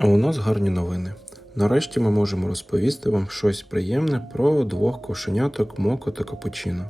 А у нас гарні новини. Нарешті ми можемо розповісти вам щось приємне про двох кошеняток Моко та Капучино.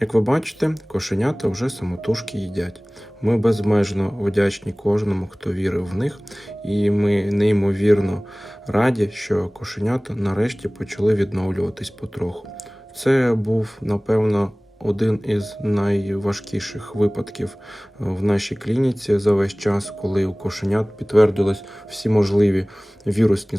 Як ви бачите, кошенята вже самотужки їдять. Ми безмежно вдячні кожному, хто вірив в них, і ми неймовірно раді, що кошенята нарешті почали відновлюватись потроху. Це був, напевно, один із найважкіших випадків е, в нашій клініці за весь час, коли у кошенят підтвердились всі можливі вірусні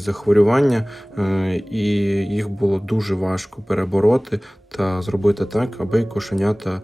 захворювання, е, і їх було дуже важко перебороти та зробити так, аби кошенята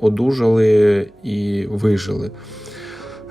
одужали і вижили.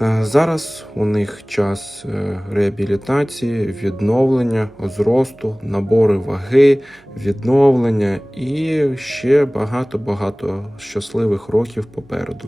Е, Зараз у них час е, реабілітації, відновлення, зросту, набори ваги, відновлення і ще багато-багато щасливих років попереду.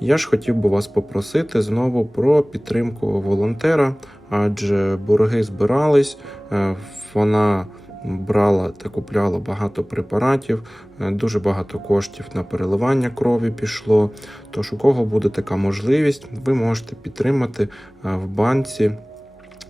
Я ж хотів би вас попросити знову про підтримку волонтера, адже борги збирались, е, вона брала та купляла багато препаратів, е, дуже багато коштів на переливання крові пішло. Тож, у кого буде така можливість, ви можете підтримати е, в банці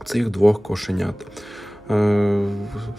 цих двох кошенят. Е,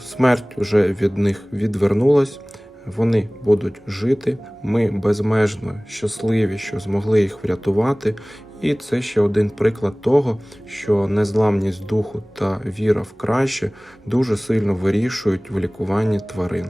Смерть вже від них відвернулась. Вони будуть жити. Ми безмежно щасливі, що змогли їх врятувати. І це ще один приклад того, що незламність духу та віра в краще дуже сильно вирішують в лікуванні тварин.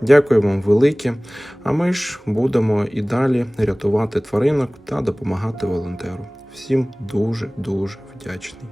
Дякую вам велике. А ми ж будемо і далі рятувати тваринок та допомагати волонтеру. Всім дуже дуже вдячний.